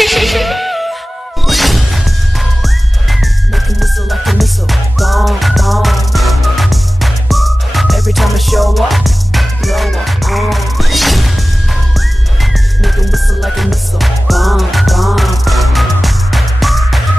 Make a missile like a missile, bomb, bomb. Every time I show up, blow up on. Make a whistle like a missile, bomb, bomb.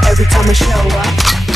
Every time I show up.